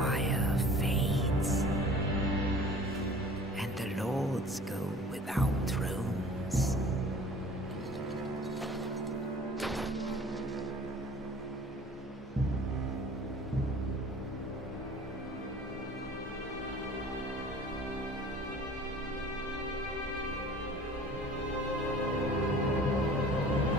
Fire fades, and the lords go without thrones.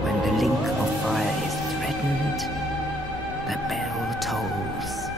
When the link of fire is threatened, the bell tolls,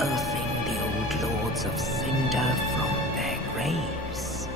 unearthing the old lords of Cinder from their graves.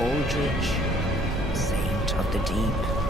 Aldrich, saint of the deep,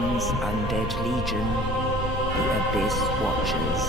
Undead legion, the Abyss Watchers.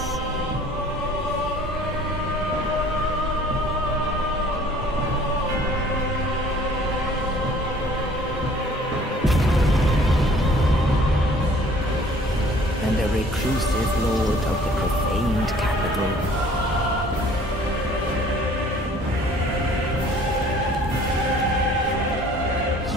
And the reclusive lord of the profaned capital.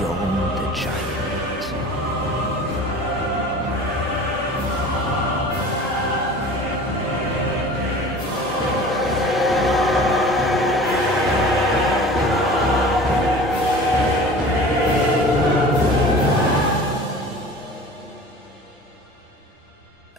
Yhorm the Giant.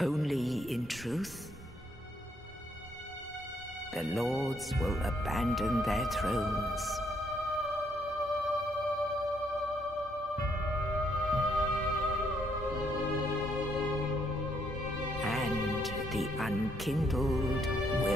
Only in truth, the lords will abandon their thrones. And the unkindled will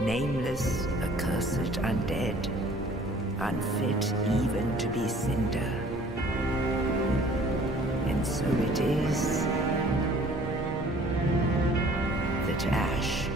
Nameless, accursed undead, unfit even to be cinder. And so it is that Ash